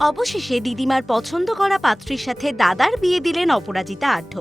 অবশেষে দিদিমার পছন্দ করা পাত্রীর সাথে দাদার বিয়ে দিলেন অপরাজিতা আঢ্য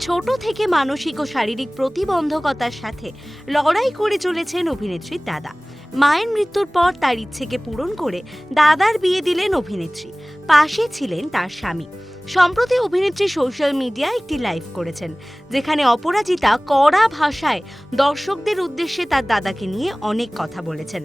ছোট থেকে মানসিক ও শারীরিক প্রতিবন্ধকতার সাথে লড়াই করে চলেছেন অভিনেত্রীর দাদা। মায়ের মৃত্যুর পর তার ইচ্ছেকে পূরণ করে দাদার বিয়ে দিলেন অভিনেত্রী। পাশে ছিলেন তার স্বামী। সম্প্রতি অভিনেত্রী সোশ্যাল মিডিয়ায় একটি লাইভ করেছেন, যেখানে অপরাজিতা কড়া ভাষায় দর্শকদের উদ্দেশ্যে তার দাদাকে নিয়ে অনেক কথা বলেছেন।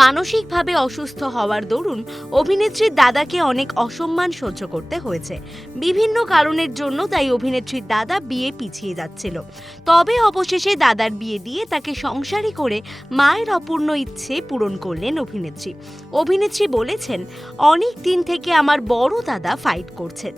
মানসিকভাবে অসুস্থ হওয়ার দরুন অভিনেত্রীর দাদাকে অসম্মান সহ্য করতে হয়েছে। বিভিন্ন কারণের জন্য তাই অভিনেত্রীর দাদা বিয়ে পিছিয়ে যাচ্ছিল। তবে অবশেষে দাদার বিয়ে দিয়ে তাকে সংসারী করে মায়ের অপূর্ণ ইচ্ছে পূরণ করলেন অভিনেত্রী। অভিনেত্রী বলেছেন, অনেক দিন থেকে আমার বড় দাদা ফাইট করছেন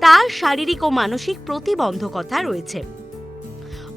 তার শারীরিক ও মানসিক প্রতিবন্ধকতা রয়েছে।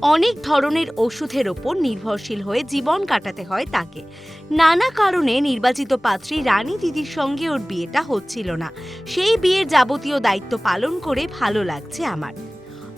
অনেক ধরনের ওষুধের ওপর নির্ভরশীল হয়ে জীবন কাটাতে হয় তাকে। নানা কারণে নির্বাচিত পাত্রী রানী দিদির সঙ্গে ওর বিয়েটা হচ্ছিল না। সেই বিয়ের যাবতীয় দায়িত্ব পালন করে ভালো লাগছে আমার।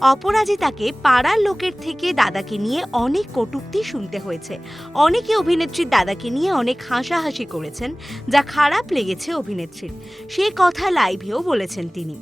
অপরাজিতাকে পাড়ার লোকের থেকে দাদাকে নিয়ে অনেক কটূক্তি শুনতে হয়েছে। অনেকে অভিনেত্রীর দাদাকে নিয়ে অনেক হাসাহাসি করেছেন, যা খারাপ লেগেছে অভিনেত্রীর। সে কথা লাইভেও বলেছেন তিনি।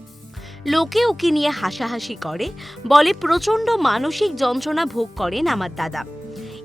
লোকে ওকে নিয়ে হাসাহাসি করে? বলে প্রচণ্ড মানসিক যন্ত্রণা ভোগ করেন আমার দাদা।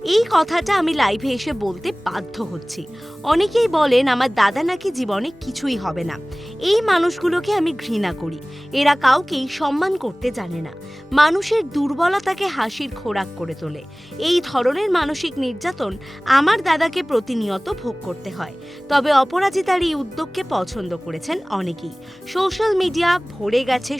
এই কথাটা আমি লাইভে এসে বলতে বাধ্য হচ্ছি। অনেকেই বলেন, আমার দাদা নাকি জীবনে কিছুই হবে না। এই মানুষগুলোকে আমি ঘৃণা করি। এরা কাউকেই সম্মান করতে জানে না। মানুষের দুর্বলতাকে হাসির খোরাক করে তোলে। এই ধরনের মানসিক নির্যাতন আমার দাদাকে প্রতিনিয়ত ভোগ করতে হয়। তবে অপরাজিতার এই উদ্যোগকে পছন্দ করেছেন অনেকেই। সোশ্যাল মিডিয়া ভরে গেছে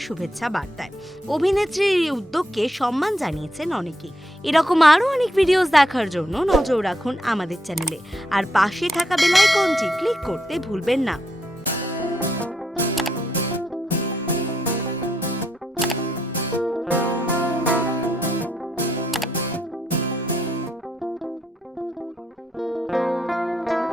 শুভেচ্ছা বার্তায়। অভিনেত্রীর এই উদ্যোগকে সম্মান জানিয়েছেন অনেকেই। এরকম আরও অনেক ভিডিওস রাখার জন্য নজর রাখুন আমাদের চ্যানেলে। আর পাশে থাকা বেলাইকনটি ক্লিক করতে ভুলবেন না।